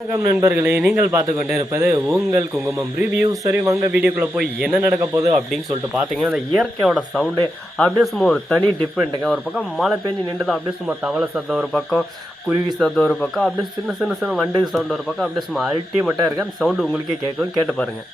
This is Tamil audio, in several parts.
வணக்கம் நண்பர்களே நீங்கள் பார்த்து கொண்டே இருப்பது உங்கள் குங்குமம் ரிவ்யூ சரி வாங்க வீடியோக்குள்ளே போய் என்ன நடக்க போகுது அப்படின்னு சொல்லிட்டு பார்த்தீங்கன்னா அந்த இயற்கையோட சவுண்டு அப்படியே சும்மா ஒரு தனி டிஃப்ரெண்ட்டுங்க ஒரு பக்கம் மழை பெஞ்சு நின்றுதான் அப்படியே சும்மா தவளை சத்தம் ஒரு பக்கம் குருவி சத்தம் ஒரு பக்கம் அப்படியே சின்ன சின்ன சின்ன வண்டி சவுண்ட் ஒரு பக்கம் அப்படியே சும்மா அல்டிமேட்டாக இருக்குது அந்த சவுண்டு உங்களுக்கே கேட்கும் கேட்டு பாருங்கள்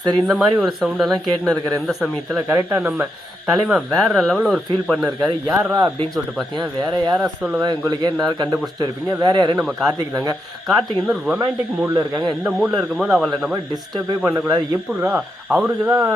சரி இந்த மாதிரி ஒரு சவுண்டெல்லாம் கேட்டுன்னு இருக்கிற இந்த சமயத்தில் கரெக்டாக நம்ம தலைமை வேற லெவலில் ஒரு ஃபீல் பண்ணிருக்காரு. யாரா அப்படின்னு சொல்லிட்டு பார்த்தீங்கன்னா வேற யாரா சொல்லுவேன் உங்களுக்கே நேரம் கண்டுபிடிச்சிட்டு இருப்பீங்க. வேற யாரும் நம்ம கார்த்திக் தாங்க. கார்த்திக் வந்து ரொமான்டிக் மூடில் இருக்காங்க. இந்த மூடில் இருக்கும்போது அவளை நம்ம டிஸ்டர்பே பண்ணக்கூடாது. எப்படிரா அவருக்கு தான்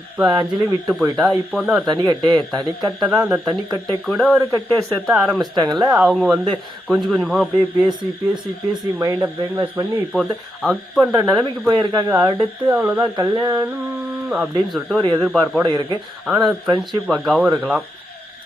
இப்போ அஞ்சலியும் விட்டு போயிட்டா. இப்போ வந்து அவர் தனிக்கட்டே தனிக்கட்டை தான். அந்த தனிக்கட்டை கூட ஒரு கட்டையை சேர்த்து ஆரம்பிச்சிட்டாங்கல்ல. அவங்க வந்து கொஞ்சம் கொஞ்சமாக அப்படியே பேசி பேசி பேசி மைண்டை பிரெயின் வாஷ் பண்ணி இப்போ வந்து அக் பண்ணுற நிலைமைக்கு போயிருக்காங்க. அடுத்து அவ்வளோதான் கல்யாணம் அப்படின்னு சொல்லிட்டு ஒரு எதிர்பார்ப்போடு இருக்குது ஆனால் ஃப்ரெண்ட்ஷிப் அக்காவும் இருக்கலாம்.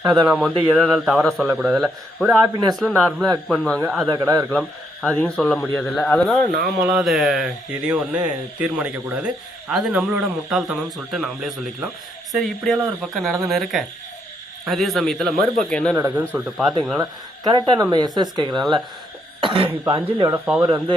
அதை நாம் வந்து எதனாலும் தவற சொல்லக்கூடாதுல்ல. ஒரு ஹாப்பினஸில் நார்மலாக ஆக்ட் பண்ணுவாங்க. அதை கடை இருக்கலாம். அதையும் சொல்ல முடியாதில்ல. அதனால் நாமளாக அதை எதையும் ஒன்று தீர்மானிக்கக்கூடாது. அது நம்மளோட முட்டாள்தனம்னு சொல்லிட்டு நாமளே சொல்லிக்கலாம். சரி இப்படியெல்லாம் ஒரு பக்கம் நடந்துன்னு இருக்க. அதே சமயத்தில் மறுபக்கம் என்ன நடக்குதுன்னு சொல்லிட்டு பார்த்தீங்கன்னா கரெக்டாக நம்ம எஸ்எஸ் கேட்குறாங்கல்ல இப்போ அஞ்சலியோட பவர் வந்து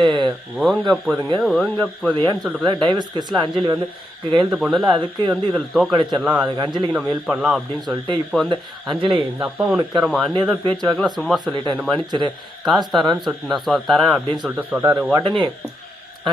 ஓங்க போதுங்க. ஓங்க போகுது ஏன்னு சொல்லிட்டு பார்த்தா டைவர்ஸ் கேஸில் அஞ்சலி வந்து கையெழுத்து போடல அதுக்கு வந்து இதில் தோக்கடிச்சிடலாம். அதுக்கு அஞ்சலிக்கு நம்ம ஹெல்ப் பண்ணலாம் அப்படின்னு சொல்லிட்டு இப்போ வந்து அஞ்சலி இந்த அப்பா உனக்கு இருக்கிறமா அன்னே தான் பேச்சு வாக்கெல்லாம் சும்மா சொல்லிட்டேன். என்ன மன்னிச்சிரு. காசு தரேன்னு சொல்லிட்டு நான் சொ தரேன் அப்படின்னு சொல்லிட்டு சொல்கிறாரு உடனே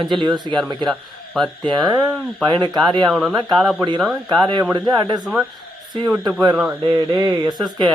அஞ்சலி யோசிக்க ஆரம்பிக்கிறா. பத்தியன் பையனுக்கு காரியம் ஆகணும்னா காலா பிடிக்கிறான். காரியம் முடிஞ்சு அட்ரஸுமா சீ விட்டு போயிடுறான். டே டே எஸ்எஸ்கே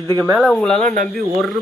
இதுக்கு மேலே உங்களெல்லாம் நம்பி ஒரு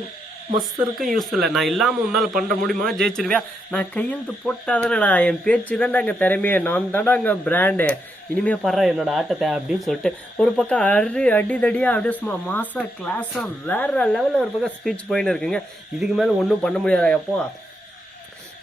மஸ்தருக்கும் யூஸ் இல்லை. நான் இல்லாமல் உன்னால் பண்ணுற முடியுமா? ஜெயிச்சிருவியா? நான் கையெழுத்து போட்டால் தானேடா என் பேச்சு தான்டா அங்கே திறமையே. நான் தான்டா அங்கே பிராண்டு இனிமே பாரு என்னோட ஆட்டத்தை அப்படின்னு சொல்லிட்டு ஒரு பக்கம் அடி அடிதடியாக அப்படியே சும்மா மாசா கிளாஸாக வேற லெவலில் ஒரு பக்கம் ஸ்பீச் போயின்னு இருக்குங்க. இதுக்கு மேலே ஒன்றும் பண்ண முடியாதா எப்போ?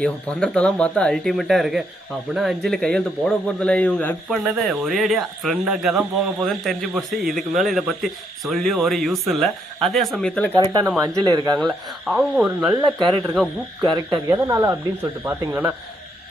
இவன் பண்ணுறதெல்லாம் பார்த்தா அல்டிமேட்டாக இருக்கு. அப்படின்னா அஞ்சலி கையெழுத்து போட போகிறதில்ல இவங்க ஹக் பண்ணது ஒரேடியாக ஃப்ரெண்டாக தான் போக போகுதுன்னு தெரிஞ்சு போச்சு. இதுக்கு மேலே இதை பற்றி சொல்லி ஒரு யூஸ் இல்லை. அதே சமயத்தில் கரெக்டாக நம்ம அஞ்சலி இருக்காங்கல்ல. அவங்க ஒரு நல்ல கேரக்டருங்க குட் கேரக்டர் எதனால் அப்படின்னு சொல்லிட்டு பார்த்தீங்கன்னா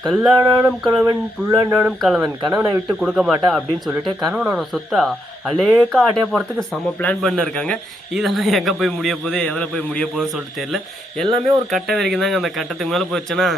கல்லானானும் கணவன் புல்லானானும் கணவன் கணவனை விட்டு கொடுக்க மாட்டேன் அப்படின்னு சொல்லிட்டு கணவனோட சொத்தை அலேக்கா ஆட்டையா போகிறதுக்கு செம்ம பிளான் பண்ணிருக்காங்க. இதெல்லாம் எங்கே போய் முடிய போகுது? எதில் போய் முடிய போகுதுன்னு சொல்லிட்டு தெரியல. எல்லாமே ஒரு கட்டம் வரைக்கும் தாங்க அந்த கட்டத்துக்கு மேலே போச்சுன்னா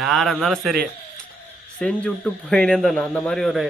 யாராக இருந்தாலும் சரி செஞ்சு விட்டு போயினே இருந்தோம். அந்த மாதிரி ஒரு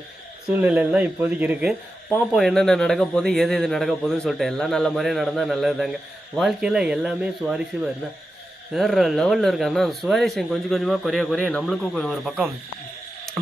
சூழ்நிலையில் தான் இப்போதைக்கு இருக்குது பார்ப்போம் என்னென்ன நடக்க போகுது எது எது நடக்க போகுதுன்னு சொல்லிட்டு எல்லாம் நல்ல மாதிரியே நடந்தால் நல்லது தாங்க வாழ்க்கையில் எல்லாமே சுவாரஸ்யமாக இருந்தால் வேற லெவலில் இருக்கு ஆனால் சுவாரஸ்யம் கொஞ்சம் கொஞ்சமாக குறைய குறைய நம்மளுக்கும் கொஞ்சம் ஒரு பக்கம்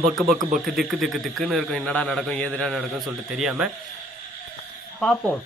பக்கு பக்கு பக்கு திக்கு திக்கு திக்குன்னு இருக்கும். என்னடா நடக்கும் ஏதுடா நடக்கும்னு சொல்லிட்டு தெரியாமல் பார்ப்போம்.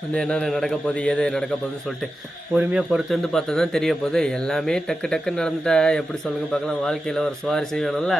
வந்து என்னென்ன நடக்க போகுது ஏது நடக்க போகுதுன்னு சொல்லிட்டு பொறுமையாக பொறுத்து வந்து பார்த்தா தான் தெரிய போகுது. எல்லாமே டக்கு டக்குன்னு நடந்துட்டா எப்படி சொல்லுங்கள் பார்க்கலாம். வாழ்க்கையில் ஒரு சுவாரஸ்யம் வேணும்ல.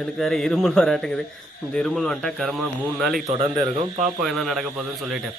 எனக்கு வேறு இருமல் வராட்டுங்குது இந்த இருமல் வந்துட்டா கரமாக மூணு நாளைக்கு தொடர்ந்து இருக்கும். பார்ப்போம் என்ன நடக்க போகுதுன்னு சொல்லிட்டேன்